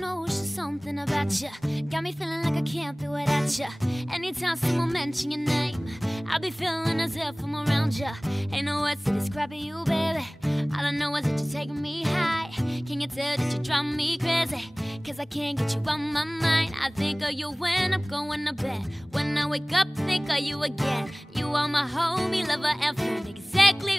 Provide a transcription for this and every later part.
just something about you. Got me feeling like I can't be without you. Anytime someone mention your name, I'll be feeling as if I'm around you. Ain't no words to describe you, baby. All I know is that you're taking me high. Can you tell that you drive me crazy? Cause I can't get you on my mind. I think of you when I'm going to bed. When I wake up, think of you again. You are my homie, lover, and friend. Exactly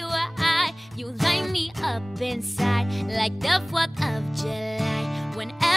why you light me up inside like the 4th of July.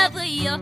Whenever you're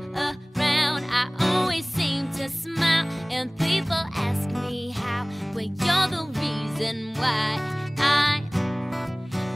around, I always seem to smile. And people ask me how. Well, you're the reason why I'm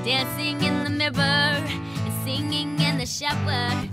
dancing in the mirror and singing in the shower.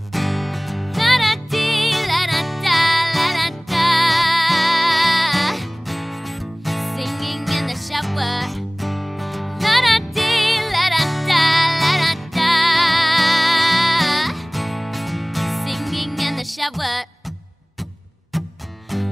Shower.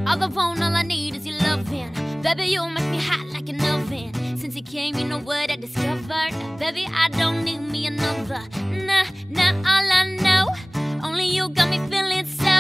All the phone, all I need is your loving. Baby, you make me hot like an oven. Since you came, you know what I discovered. Baby, I don't need me another. Nah, nah, all I know. Only you got me feeling so.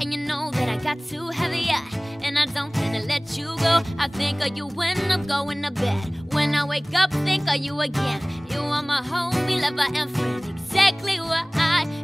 And you know that I got too heavy, yeah. And I don't plan to let you go. I think of you when I'm going to bed. When I wake up, think of you again. You are my homie, lover, and friend. Exactly why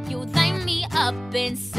you light me up inside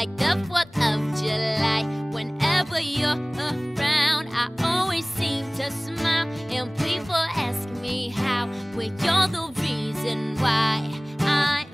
like the 4th of July. Whenever you're around, I always seem to smile. And people ask me how. Well, you're the reason why I'm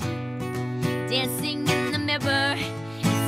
dancing in the mirror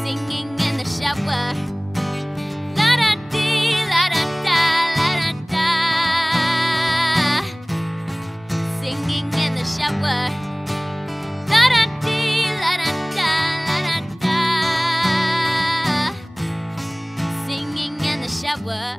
singing in the shower. La da dee, la da da, la da da. Singing in the shower. Shower.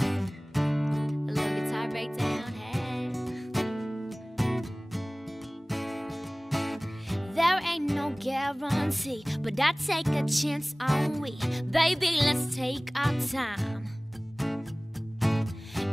A little guitar breakdown, hey. There ain't no guarantee, but I take a chance on we. Baby, let's take our time.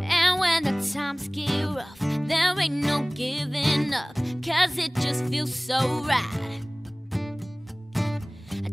And when the times get rough, there ain't no giving up, cause it just feels so right.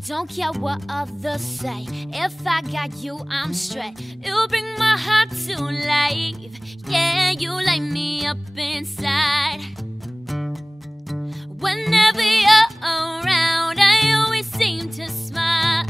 Don't care what others say, if I got you, I'm straight. You bring my heart to life, yeah, you light me up inside. Whenever you're around, I always seem to smile.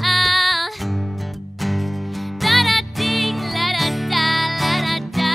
La da dee, la da da, la da da.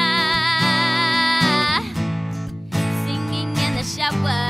Singing in the shower.